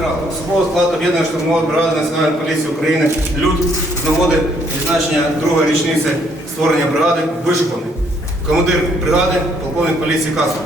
особового складу об'єднаної штурмової бригади Національної поліції України ЛЮД з нагоди відзначення другої річниці створення бригади вишуканий. Командир бригади, полковник поліції Касов.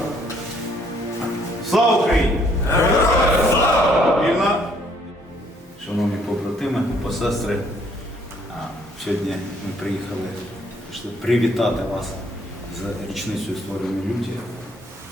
Слава Україні! Вільна! Шановні побратими, посестри, сьогодні ми приїхали щоб привітати вас з річницею створення люті.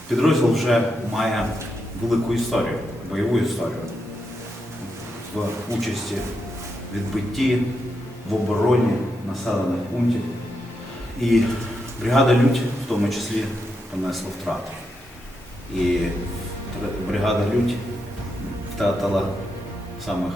Підрозділ вже має велику історію, бойову історію в участі в відбитті, в обороні населених пунктів. І бригада Лють в тому числі понесла втрати. І бригада Лють втратила самих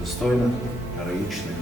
достойних, героїчних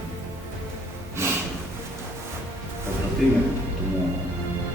наших побратимів, тому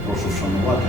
прошу вшанувати.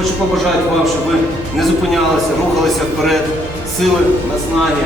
Хочу побажати вам, щоб ви не зупинялися, рухалися вперед, сили, наснаги,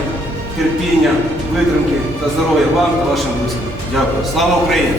терпіння, витримки та здоров'я вам та вашим близьким. Дякую. Слава Україні!